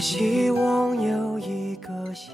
希望有一个像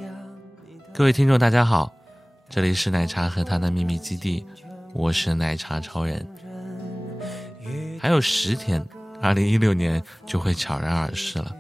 各位听众，大家好，这里是奶茶和他的秘密基地，我是奶茶超人。还有十天，二零一六年就会悄然而逝了。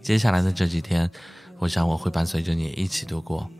接下来的这几天，我想我会伴随着你一起度过。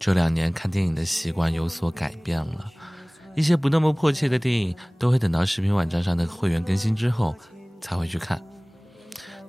这两年看电影的习惯有所改变了，一些不那么迫切的电影都会等到视频网站上的会员更新之后才会去看。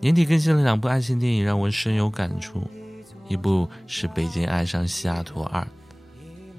年底更新了两部爱情电影，让我深有感触，一部是《北京爱上西雅图二》，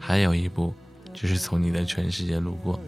还有一部就是从你的全世界路过。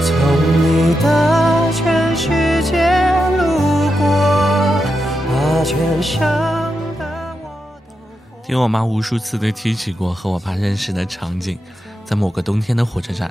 从你的全世界路过，把全伤的我都听我妈无数次的提起过和我爸认识的场景，在某个冬天的火车站，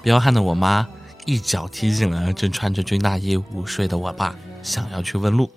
彪悍的我妈一脚踢醒了正穿着军大衣午睡的我爸，想要去问路。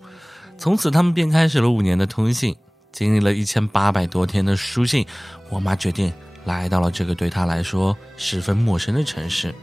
从此，他们便开始了五年的通信。经历了一千八百多天的书信，我妈决定来到了这个对她来说十分陌生的城市。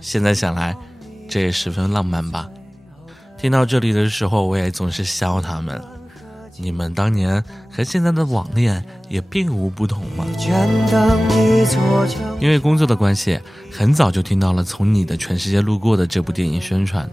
现在想来，这也十分浪漫吧。听到这里的时候，我也总是笑他们。你们当年和现在的网恋也并无不同吗？站等一座桥。因为工作的关系，很早就听到了《从你的全世界路过》的这部电影宣传，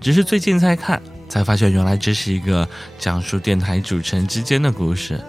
只是最近才看，才发现原来这是一个讲述电台主持人之间的故事。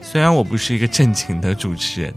虽然我不是一个正经的主持人，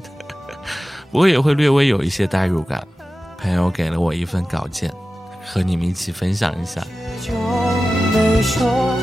我也会略微有一些代入感。朋友给了我一份稿件，和你们一起分享一下。就没说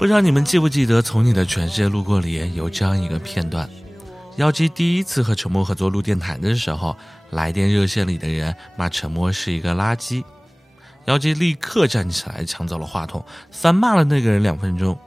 不知道你们记不记得，《从你的全世界路过》里有这样一个片段：妖姬第一次和陈默合作录电台的时候，来电热线里的人骂陈默是一个垃圾，妖姬立刻站起来抢走了话筒，翻骂了那个人两分钟。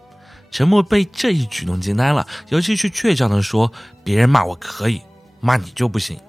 陈默被这一举动惊呆了，妖姬却倔强地说：“别人骂我可以，骂你就不行。”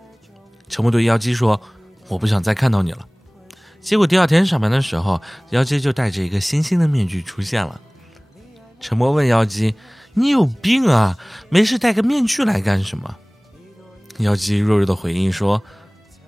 陈默对妖姬说：“我不想再看到你了。”结果第二天上班的时候，妖姬就戴着一个新兴的面具出现了。陈默问妖姬：“你有病啊？没事戴个面具来干什么？”妖姬弱弱的回应说：“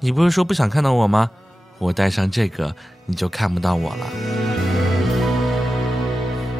你不是说不想看到我吗？我戴上这个，你就看不到我了。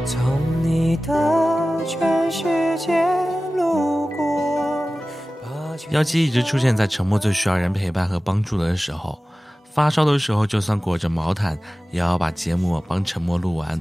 从你的全世界路过，把”全妖姬一直出现在沉默最需要人陪伴和帮助的时候，发烧的时候，就算裹着毛毯，也要把节目帮沉默录完。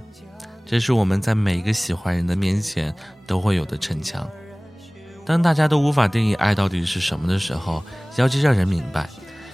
这是我们在每一个喜欢人的面前都会有的逞强。当大家都无法定义爱到底是什么的时候，妖姬让人明白，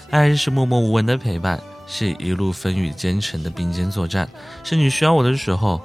爱是默默无闻的陪伴，是一路风雨兼程的并肩作战，是你需要我的时候，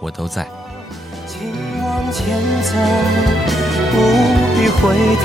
我都在。请往前走，不必回头，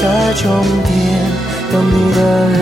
在终点等你的人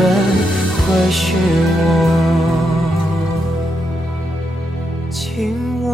会是我。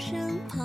身旁。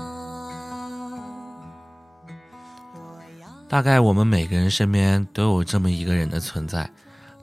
大概我们每个人身边都有这么一个人的存在，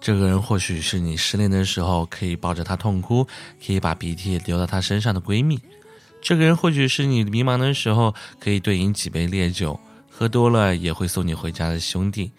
这个人或许是你失恋的时候可以抱着他痛哭，可以把鼻涕流到他身上的闺蜜；这个人或许是你迷茫的时候可以对饮几杯烈酒，喝多了也会送你回家的兄弟；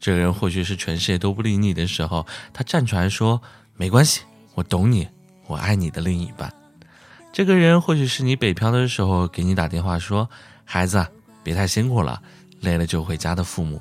这个人或许是全世界都不理你的时候，他站出来说没关系，我懂你，我爱你的另一半。这个人或许是你北漂的时候给你打电话说：“孩子，别太辛苦了，累了就回家的父母。”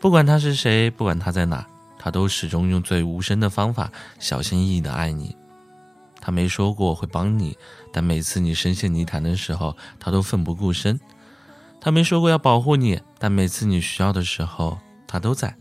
不管他是谁，不管他在哪，他都始终用最无声的方法，小心翼翼的爱你。他没说过会帮你，但每次你深陷泥潭的时候，他都奋不顾身。他没说过要保护你，但每次你需要的时候，他都在。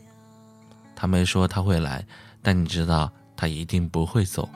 他没说他会来，但你知道他一定不会走。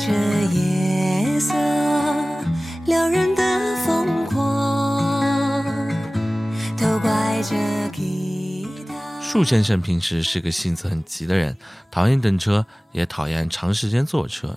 这夜色，撩人的疯狂，都怪这吉他。树先生平时是个性子很急的人，讨厌等车，也讨厌长时间坐车。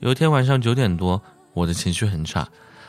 有一天晚上九点多，我的情绪很差，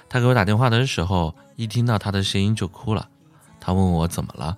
他给我打电话的时候，一听到他的声音就哭了。他问我怎么了，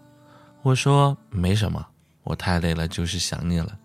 我说没什么，我太累了，就是想你了。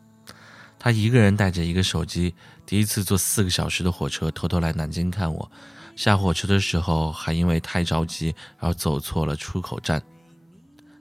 他一个人带着一个手机，第一次坐四个小时的火车，偷偷来南京看我。下火车的时候，还因为太着急，而走错了出口站。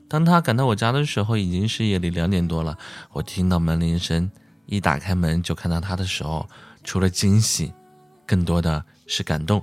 当他赶到我家的时候，已经是夜里两点多了。我听到门铃声，一打开门就看到他的时候，除了惊喜，更多的是感动。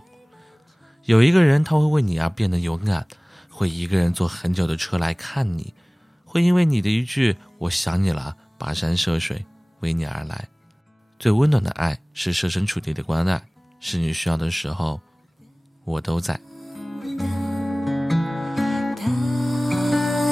有一个人，他会为你而变得勇敢，会一个人坐很久的车来看你，会因为你的一句“我想你了”，跋山涉水为你而来。最温暖的爱是设身处地的关爱，是你需要的时候，我都在。哒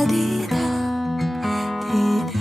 滴答滴答。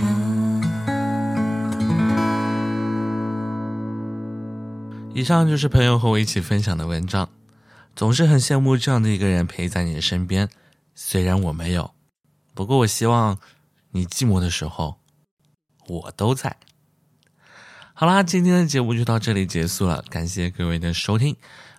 以上就是朋友和我一起分享的文章，总是很羡慕这样的一个人陪在你的身边。虽然我没有，不过我希望你寂寞的时候，我都在。好啦，今天的节目就到这里结束了，感谢各位的收听。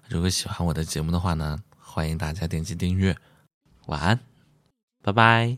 如果喜欢我的节目的话呢，欢迎大家点击订阅。晚安，拜拜。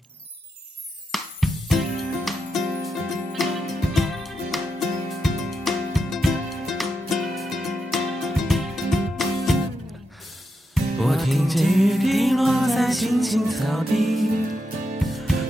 我听见雨滴落在青青草地，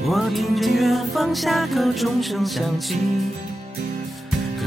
我听见远方下课钟声响起，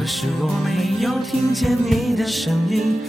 可是我没有听见你的声音，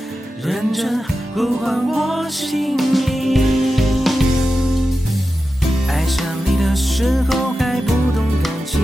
认真呼唤我姓名。爱上你的时候还不懂感情，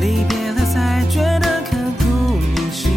离别了才觉得刻骨铭心。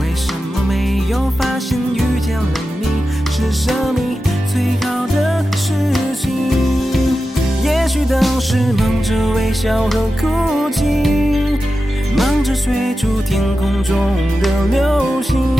为什么没有发现遇见了你是生命最好的事情？也许当时忙着微笑和哭，追逐天空中的流星，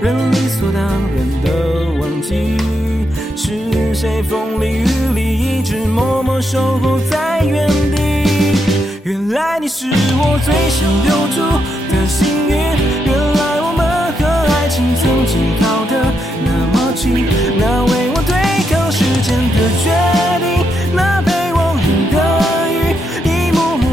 人理所当然的忘记，是谁风里雨里一直默默守候在原地。原来你是我最想留住的幸运，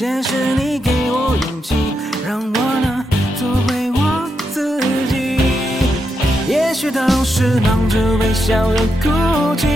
谢谢你给我勇气，让我能做回我自己。也许当时忙着微笑和哭泣，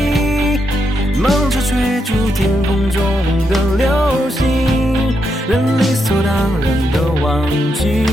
忙着追逐天空中的流星，人理所当然的忘记，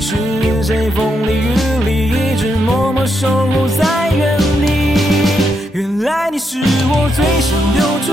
是谁风里雨里一直默默守护在原地。原来你是我最想留住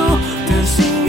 的幸